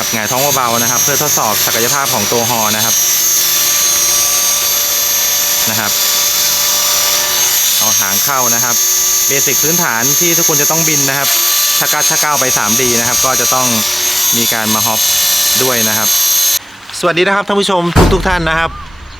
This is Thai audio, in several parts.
นะครับหงายท้องเบาๆนะครับ เพื่อทดสอบศักยภาพของตัวฮอนะครับนะครับเอาหางเข้านะครับ เบสิกพื้นฐานที่ทุกคนจะต้องบินนะครับถ้าก้าถ้าก้าวไป 3D นะครับ ก็จะต้องมีการมาฮอปด้วยนะครับ สวัสดีนะครับท่านผู้ชมทุกทุกๆท่านนะครับ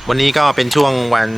วันนี้ก็เป็นช่วงวัน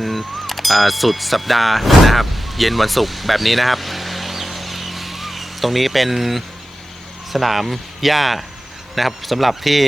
สุดสัปดาห์นะครับ เย็นวันศุกร์แบบนี้นะครับ ตรงนี้เป็นสนามหญ้า นะครับสำหรับที่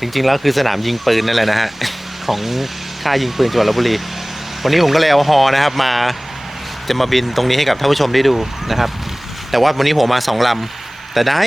จริงๆแล้วคือสนามยิงปืนนั่นแหละนะฮะของค่ายยิงปืนจังหวัดลบบุรี วันนี้ผมก็เลยเอาฮอนะครับมาจะมาบินตรงนี้ให้กับท่านผู้ชมได้ดูนะครับ แต่ว่าวันนี้ผมมาสองลำแต่ได้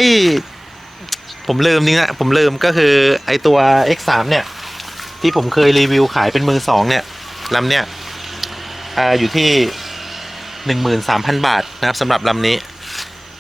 ผมลืมนี่นะผมลืมก็คือไอตัว X3 เนี่ย ที่ผมเคยรีวิวขายเป็นมือสองเนี่ยลำเนี่ยออยู่ที่หนึ่งหมื่นสามพันบาทนะครับสำหรับลำนี้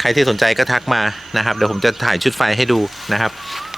รที่สนใจก็ทักมานะครับ เดี๋ยวผมจะถ่ายชุดไฟให้ดูนะครับ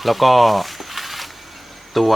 แล้วก็ตัว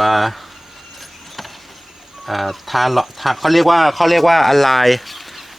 อ่าทาร์ทาเขาเรียกว่าเขาเรียกว่าอ l ไล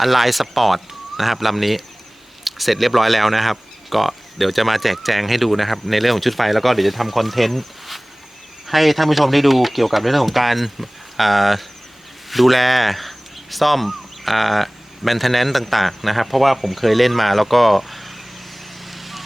อ l ไลสปอร์ตนะครับลำนี้เสร็จเรียบร้อยแล้วนะครับ ก็เดี๋ยวจะมาแจกแจงให้ดูนะครับ ในเรื่องของชุดไฟแล้วก็เดี๋ยวจะทำคอนเทนต์ให้ท่านผู้ชมได้ดูเกี่ยวกับเรื่องของการอ่าดูแลซ่อมอ่า maintenance ต่าง ๆ นะครับ เพราะว่าผมเคยเล่นมาแล้วก็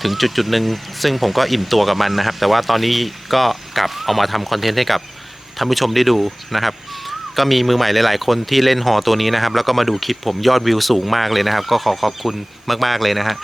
ถึงจุดจุดๆหนึ่งซึ่งผมก็อิ่มตัวกับมันนะครับ แต่ว่าตอนนี้ก็กลับเอามาทำคอนเทนต์ให้กับท่านผู้ชมได้ดูนะครับ ก็มีมือใหม่หลาย ๆ คนที่เล่นฮอตัวนี้นะครับ แล้วก็มาดูคลิปผมยอดวิวสูงมากเลยนะครับ ก็ขอขอบคุณมาก ๆ เลยนะฮะ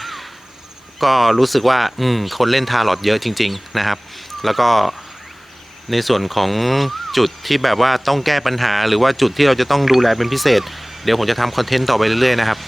ก็รู้สึกว่าอืมคนเล่นทาร์ลอตเยอะจริง ๆ นะครับ แล้วก็ในส่วนของจุดที่แบบว่าต้องแก้ปัญหา หรือว่าจุดที่เราจะต้องดูแลเป็นพิเศษ เดี๋ยวผมจะทำคอนเทนต์ต่อไปเรื่อย ๆ นะครับ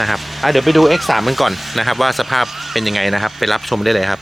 นะครับอะเดี๋ยวไปดู X3 กันก่อนนะครับ ว่าสภาพเป็นยังไงนะครับ ไปรับชมได้เลยครับ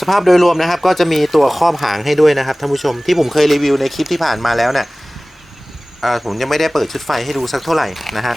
สภาพโดยรวมนะครับ ก็จะมีตัวครอบหางให้ด้วยนะครับท่านผู้ชมที่ผมเคยรีวิวในคลิปที่ผ่านมาแล้วเนี่ยผมยังไม่ได้เปิดชุดไฟให้ดูสักเท่าไหร่นะฮะ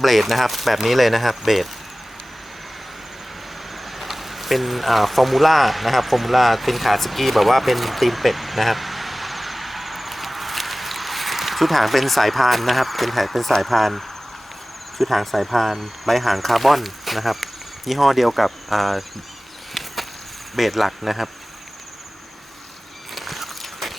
เบลดนะครับ แบบนี้เลยนะครับเบลดเป็นอ่าฟอร์มูล่านะครับฟอร์มูล่าเป็นขาสกีแบบว่าเป็นตีนเป็ดนะครับ ชุดหางเป็นสายพานนะครับ เป็นแถบเป็นสายพาน ชุดหางสายพานใบหางคาร์บอนนะครับ ยี่ห้อเดียวกับเบสหลักนะครับ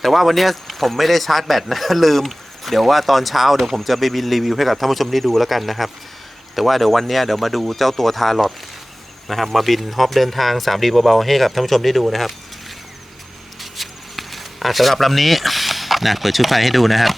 แต่ว่าวันนี้ผมไม่ได้ชาร์จแบตนะลืม เดี๋ยวว่าตอนเช้าเดี๋ยวผมจะไปบินรีวิวให้กับท่านผู้ชมได้ดูแล้วกันนะครับ แต่ว่าเดี๋ยววันนี้เดี๋ยวมาดูเจ้าตัวทาร์ลอตนะครับมาบินฮอปเดินทาง 3D เบาๆให้กับท่านผู้ชมได้ดูนะครับอะสำหรับลำนี้นะเปิดชุดไฟให้ดูนะครับ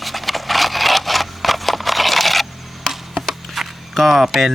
ก็เป็น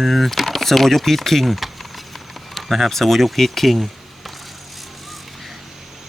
สโวยุพีทคิงนะครับสโวยุพีทคิง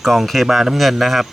กล่องเคบาน้ำเงินนะครับ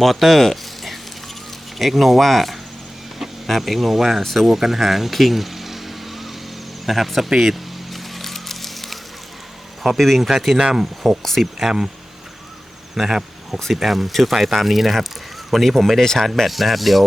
มอเตอร์เอ็กโนวานะครับเอ็กโนวาสโวกันหางคิงนะครับสปีดพอไปวิ่งแพลตินัม60 แอมป์นะครับ 60 แอมป์ชุดไฟตามนี้นะครับ วันนี้ผมไม่ได้ชาร์จแบตนะครับ เดี๋ยว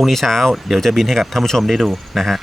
พรุ่งนี้เช้าเดี๋ยวจะบินให้กับท่านผู้ชมได้ดูนะฮะ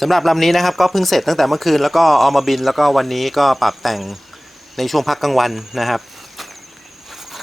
สำหรับลำนี้นะครับก็เพิ่งเสร็จตั้งแต่เมื่อคืนแล้วก็เอามาบินแล้วก็วันนี้ก็ปรับแต่งในช่วงพักกลางวันนะครับ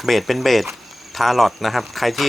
เบสเป็นเบสทาร์ลอตนะครับ ใครที่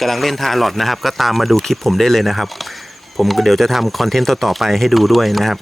กำลังเล่นทาร์ลอตนะครับ ก็ตามมาดูคลิปผมได้เลยนะครับ ผมเดี๋ยวจะทำคอนเทนต์ต่อๆไปให้ดูด้วยนะครับ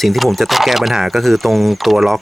สิ่งที่ผมจะต้องแก้ปัญหาก็คือตรงตัวล็อก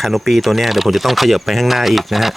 คานปีตัวเนี้ยเดี๋ยวผมจะต้องขยับไปข้างหน้าอีกนะฮะ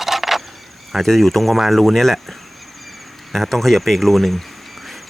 อาจจะอยู่ตรงประมาณรูนี้แหละ นะครับต้องขยับไปอีกรูหนึ่ง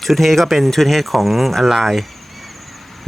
ชุดเฮดก็เป็นชุดเฮดของอ l ไล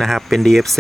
นะครับเป็น DFC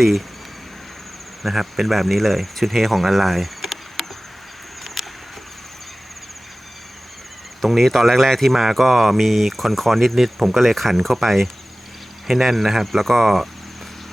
นะครับเป็นแบบนี้เลยชุดเฮดของอ l ไลตรงนี้ตอนแรก ๆที่มาก็มีคอนคอนนิด ๆ ผมก็เลยขันเข้าไปให้แน่นนะครับ แล้วก็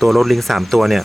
ตัวรถลิงสามตัวเนี่ย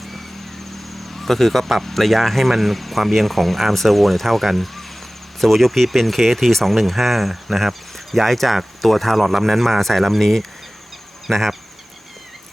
ก็คือก็ปรับระยะให้มันความเอียงของอาร์มเซอร์โวเนี่ยเท่ากันเซอร์โวโยกพีเป็น KT 215 นะครับ ย้ายจากตัวทารอดลำนั้นมาใส่ลำนี้นะครับ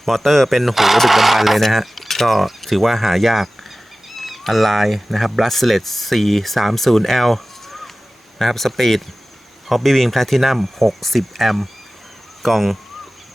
มอเตอร์เป็นหูดึกดำบรรเลยนะฮะ ก็ถือว่าหายากอ l ไลน์นะครับ b r u s l e t 430L นะครับสปีด Hobby Wing Platinum 60 แอมป์กล่อง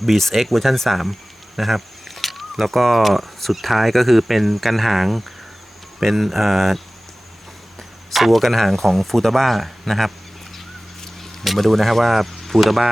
Beats X เวอร์ชัน3นะครับ แล้วก็สุดท้ายก็คือเป็นกันหางเป็นเอ่อสัวกันหางของฟูตาบ้านะครับ เดี๋ยวมาดูนะครับว่าฟูตาบ้า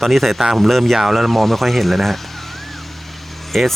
ตอนนี้สายตาผมเริ่มยาวแล้วมองไม่ค่อยเห็นแล้วนะฮะ S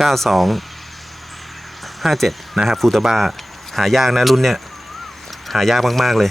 9257 นะครับฟูตาบ้าหายากนะรุ่นเนี้ยหายากมากๆเลย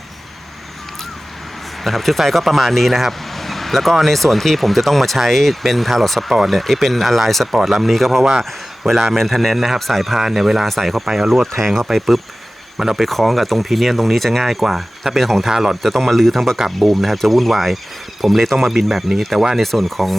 นะครับชุดไฟก็ประมาณนี้นะครับ แล้วก็ในส่วนที่ผมจะต้องมาใช้เป็นทาร์ลอ s สปอร์ตเนี่ยเอ้เป็นอะไรสปอร์ตลำนี้ก็เพราะว่าเวลาแมนเทนเนนนะครับ สายพานเนี่ยเวลาใส่เข้าไปเอาลวดแทงเข้าไปปุ๊บ มันเอาไปคล้องกับตรงพีเนียนตรงนี้จะง่ายกว่า ถ้าเป็นของทาร์ลอ t จะต้องมาลื้อทั้งประกับบูมนะครับ จะวุ่นวาย ผมเลยต้องมาบินแบบนี้ แต่ว่าในส่วนของ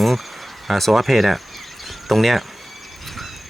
โซลาเพดอะตรงเนี้ย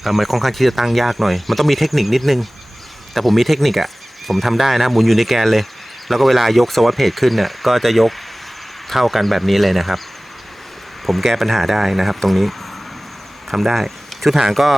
เอ่อมันค่อนข้างที่จะตั้งยากหน่อย มันต้องมีเทคนิคนิดนึง แต่ผมมีเทคนิคอะผมทำได้นะหมุนอยู่ในแกนเลย แล้วก็เวลายกสวอตเพจขึ้นเนี่ยก็จะยกเท่ากันแบบนี้เลยนะครับ ผมแก้ปัญหาได้นะครับ ตรงนี้ทำได้ ชุดหางก็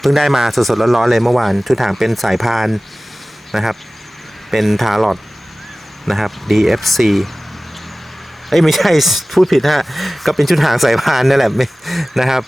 เพิ่งได้มาสดๆร้อนๆเลยเมื่อวาน ชุดหางเป็นสายพาน นะครับ เป็นทาร์ลอตนะครับ DFC เอ้ยไม่ใช่พูดผิดฮะก็เป็นชุดหางสายพานนั่นแหละนะครับ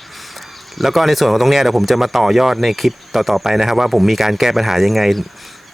แล้วก็ในส่วนของตรงเนี้ยเดี๋ยวผมจะมาต่อยอดในคลิปต่อๆไปนะครับ ว่าผมมีการแก้ปัญหายังไง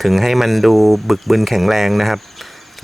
ถึงให้มันดูบึกบึนแข็งแรงนะครับ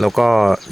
แล้วก็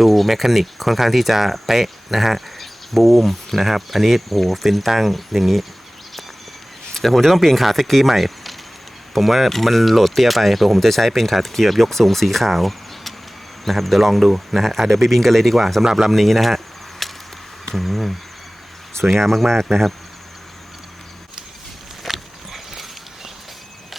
ดูแมคานิกค่อนข้างที่จะเป๊ะนะฮะบูมนะครับ อันนี้โอ้โหฟินตั้งอย่างนี้แต่ผมจะต้องเปลี่ยนขาสกีใหม่ ผมว่ามันโหลดเตี้ยไปเดี๋ยวผมจะใช้เป็นขาสกีแบบยกสูงสีขาวนะครับ เดี๋ยวลองดูนะฮะเดี๋ยวไปบินกันเลยดีกว่าสำหรับลำนี้นะฮะสวยงามมาก ๆ นะครับ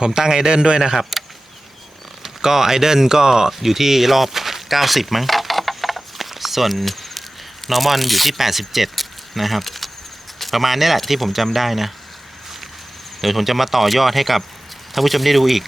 ผมตั้งไอเดิลด้วยนะครับ ก็ไอเดิลก็อยู่ที่รอบ 90 มั้ง ส่วนนอร์มอนอยู่ที่ 87 นะครับ ประมาณนี้แหละที่ผมจำได้นะ ดี๋ยวผมจะมาต่อยอดให้กับท่านผู้ชมได้ดูอีก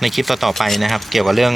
ในคลิปต่อๆไปนะครับ เกี่ยวกับเรื่อง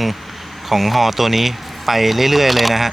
ของฮอตัวนี้ไปเรื่อย ๆ เลยนะฮะ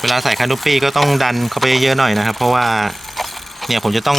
เวลาใส่คานูปี้ก็ต้องดันเข้าไปเยอะหน่อยนะครับ เพราะว่าเนี่ยผมจะต้อง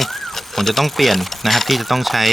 ผมจะต้องเปลี่ยนนะครับ ที่จะต้องใช้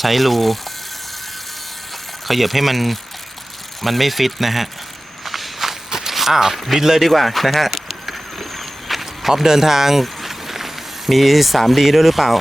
ใช้รูขยับให้มันมันไม่ฟิตนะฮะ อ้าวบินเลยดีกว่านะฮะพร้อมเดินทางมี 3D ด้วยหรือเปล่า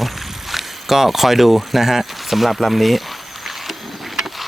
ก็คอยดูนะฮะสำหรับลำนี้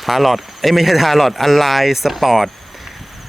ทาร์ลอดเอ้ยไม่ใช่ทาร์ลอดอ l ไลสปอร์ต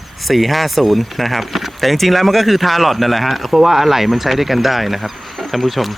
450 นะครับ แต่จริงๆแล้วมันก็คือทาร์ลอดนั่นแหละฮะ เพราะว่าอะไหล่มันใช้ด้วยกันได้นะครับท่านผู้ชม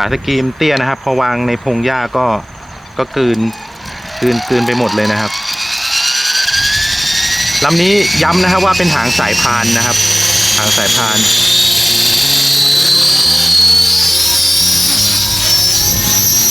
ขาสกรีมเตี้ยนะครับ พอวางในพงหญ้าก็ก็กลืนกลืนกืนไปหมดเลยนะครับลำนี้ย้ำนะครับว่าเป็นหางสายพานนะครับ หางสายพาน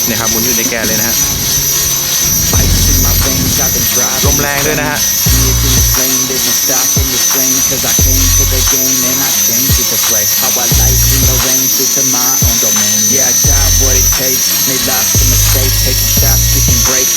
เนี่ยครับหมุนอยู่ในแกนเลยนะฮะลมแรงด้วยนะฮะ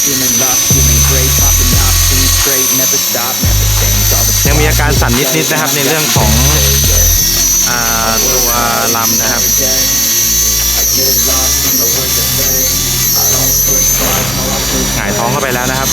feeling lost, feeling great. Popping off, seeing straight, never stop, never change. All the ยังมีอาการสั่นนิดๆนะครับ ในเรื่องของอ่าตัวลำนะครับ I get lost in the words of fame. I don't push bars, no, I push หงายท้องเข้าไปแล้วนะครับ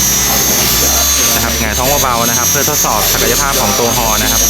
นะครับ หงายท้องเบาๆนะครับ เพื่อทดสอบศักยภาพของตัวฮอนะครับ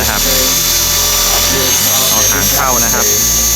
นะครับ เอาหางเข้านะครับ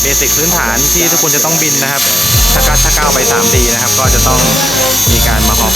เบสิกพื้นฐานที่ทุกคนจะต้องบินนะครับ ถ้าก้าถ้าก้าวไป 3D นะครับ ก็จะต้องมีการมาฮอป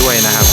ด้วยนะครับ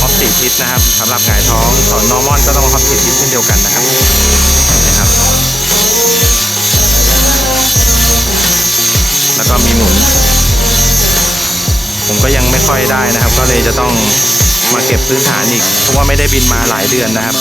ฮอปสี่ทิศนะครับสำหรับหงายท้องส่วนนอร์มอนก็ต้องฮอปสี่ทิศเช่นเดียวกันนะครับนะครับ แล้วก็มีหมุน ผมก็ยังไม่ค่อยได้นะครับ ก็เลยจะต้องมาเก็บพื้นฐานอีก เพราะว่าไม่ได้บินมาหลายเดือนนะครับ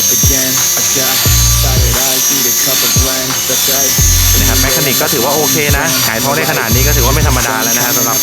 tired eyes, need a cup of blend. That's right. นะครับแมคานิกก็ถือว่าโอเคนะหายท้องได้ขนาดนี้ก็ถือว่าไม่ธรรมดาแล้วนะครับสำหรับ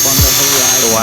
ตัว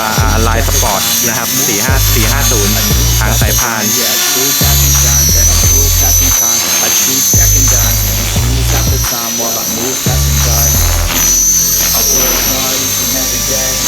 ลายสปอร์ตนะครับ 45 450 ทางสายพาน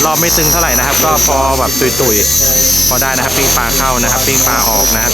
รอบไม่ตึงเท่าไหร่นะครับ ก็พอแบบตุยๆ พอได้นะครับปิ้งปลาเข้านะครับปิ้งปลาออกนะครับ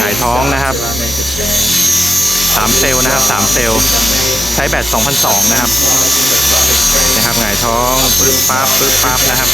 หายท้องนะครับ 3 เซลล์นะครับ 3 เซลล์ ใช้แบต2,002 นะครับ นะครับหงายท้องปึ๊บปั๊บปึ๊บปั๊บนะครับ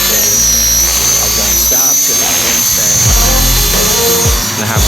นะครับ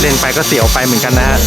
เล่นไปก็เสียวไปเหมือนกันนะฮะ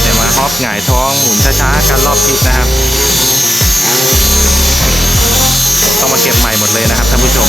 เดี๋ยวมาฮอปหงายท้องหมุนช้าๆกันรอบทิศนะครับ ต้องมาเก็บใหม่หมดเลยนะครับท่านผู้ชม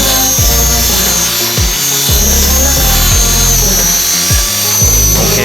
โอเค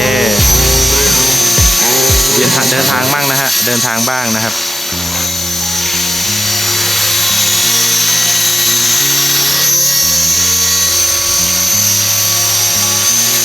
เดินทางบ้างนะฮะ เดินทางบ้างนะครับ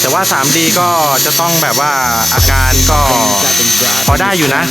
แต่ว่า 3D ก็จะต้องแบบว่าอาการก็พอได้อยู่นะ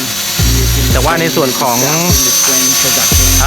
แต่ว่าในส่วนของอ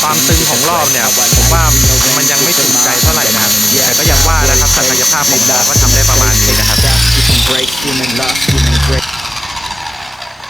ความตึงของรอบเนี่ย ผมว่ามันยังไม่ถูกใจเท่าไหร่นะครับ แต่ก็ยังว่านะครับศักยภาพของเราก็ทำได้ประมาณนี้นะครับ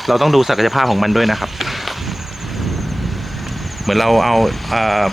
เราต้องดูศักยภาพของมันด้วยนะครับ เหมือนเราเอาเออ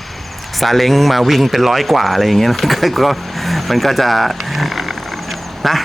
ซาเล้งมาวิ่งเป็นร้อยกว่าอะไรอย่างเงี้ยก็ก็มันก็จะนะ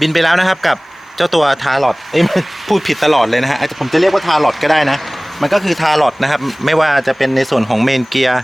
บินไปแล้วนะครับกับเจ้าตัวทารอดเอ้ยพูดผิดตลอดเลยนะฮะอาจจะผมจะเรียกว่าทาร์ลอดก็ได้นะ มันก็คือทาร์ลอดนะครับ ไม่ว่าจะเป็นในส่วนของเมนเกียร์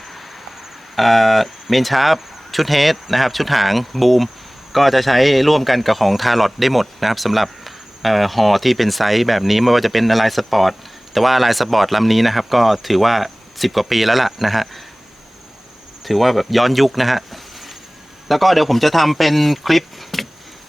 เมนชาร์ปชุดเฮดนะครับ ชุดหางบูมก็จะใช้ร่วมกันกับของทาร์ลอดได้หมดนะครับสำหรับ ฮอที่เป็นไซส์แบบนี้ไม่ว่าจะเป็นอะไรสปอร์ตแต่ว่าลายสปอร์ตลำนี้นะครับ ก็ถือว่า 10 กว่าปีแล้วล่ะนะฮะถือว่าแบบย้อนยุคนะฮะแล้วก็เดี๋ยวผมจะทำเป็นคลิป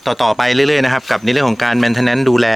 ต่อ ๆ ไปเรื่อย ๆ นะครับ กับในเรื่องของการ maintenance ดูแล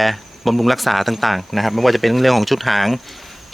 บำรุงรักษาต่าง ๆ นะครับ ไม่ว่าจะเป็นเรื่องของชุดหาง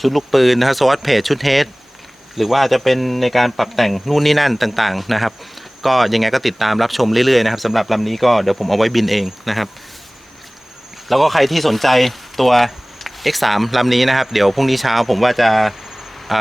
ชุดลูกปืนนะครับสวัสดเพจชุดเฮดหรือว่าจะเป็นในการปรับแต่งนู่นนี่นั่นต่าง ๆ นะครับ ก็ยังไงก็ติดตามรับชมเรื่อย ๆ นะครับสำหรับลำนี้ก็เดี๋ยวผมเอาไว้บินเองนะครับ แล้วก็ใครที่สนใจตัว X3 ลำนี้นะครับ เดี๋ยวพรุ่งนี้เช้าผมว่าจะ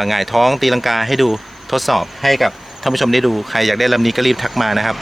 หงายท้องตีลังกาให้ดูทดสอบให้กับท่านผู้ชมได้ดูใครอยากได้ลำนี้ก็รีบทักมานะครับ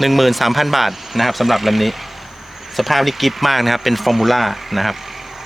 13,000 บาทนะครับสำหรับลำนี้ สภาพนี่กิฟมากนะครับ เป็นฟอร์มูล่านะครับ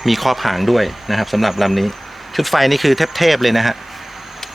มีครอบหางด้วยนะครับสำหรับลำนี้ ชุดไฟนี่คือเทพๆเลยนะฮะ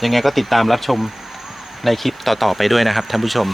ยังไงก็ติดตามรับชมในคลิปต่อๆไปด้วยนะครับท่านผู้ชม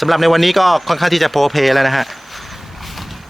สำหรับในวันนี้ก็ค่อนข้างที่จะโพลเพลแล้วนะฮะ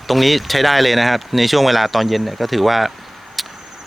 ตรงนี้ใช้ได้เลยนะครับ ในช่วงเวลาตอนเย็นเนี่ยก็ถือว่า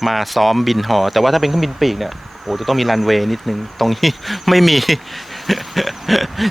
มาซ้อมบินหอ แต่ว่าถ้าเป็นเครื่องบินปีกเนี่ยโอ้จะต้องมีรันเวย์นิดนึง ตรงนี้ไม่มี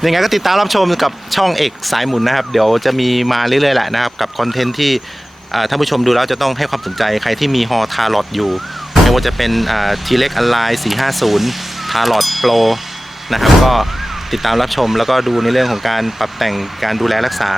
ยังไงก็ติดตามรับชมกับช่องเอกสายหมุนนะครับ เดี๋ยวจะมีมาเรื่อยๆแหละนะครับ กับคอนเทนต์ที่ท่านผู้ชมดูแล้วจะต้องให้ความสนใจใครที่มีฮอทารอดอยู่ ไม่ว่าจะเป็นทีเล็กอ l ไลน์450 ทารอดโปรนะครับ ก็ติดตามรับชมแล้วก็ดูในเรื่องของการปรับแต่งการดูแลรักษา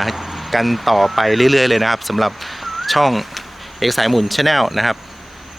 กันต่อไปเรื่อย ๆ เลยนะครับสำหรับช่องเอกสายหมุนชาแนลนะครับ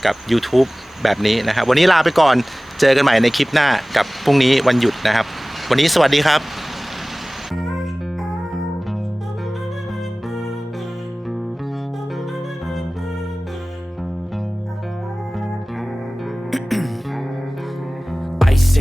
กับ YouTube แบบนี้นะครับ วันนี้ลาไปก่อนเจอกันใหม่ในคลิปหน้ากับพรุ่งนี้วันหยุดนะครับ วันนี้สวัสดีครับ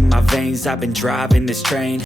in my veins, I've been driving this train